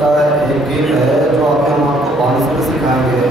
का एक गीत है जो आपके हम आपको बांसुरी सिखाएँगे।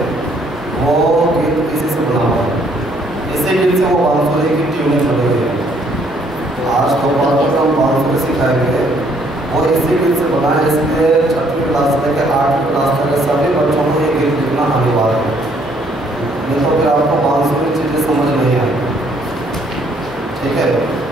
वो गीत इसी से बना हुआ है। इसी गीत से वो बांसुरी की ट्यूनिंग बनी हुई है आज दोपहर को हम बांसुरी सिखाएँगे। वो इसी गीत से बना है, इसलिए छठवीं क्लास लेकर आठवीं क्लास तक सभी बच्चों को ये गीत लिखना अनिवार्य है। नहीं तो फिर आपको बांसुरी चीज़ें समझ नहीं आएगी ठीक है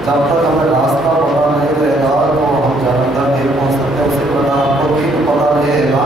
जब तक हमें रास्ता पता नहीं रहेगा तो हम जालंधर नहीं पहुँच सकते उसी प्रकार आपको गीत पता नहीं रहेगा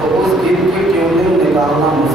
तो उस गीत की ट्यूनिंग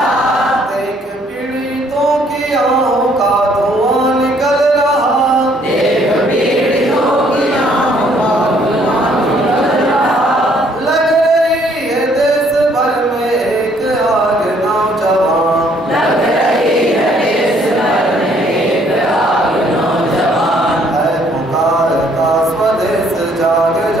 dog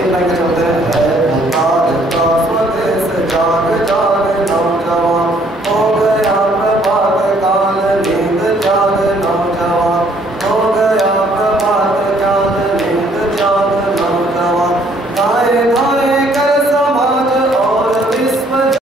先輩がちょっと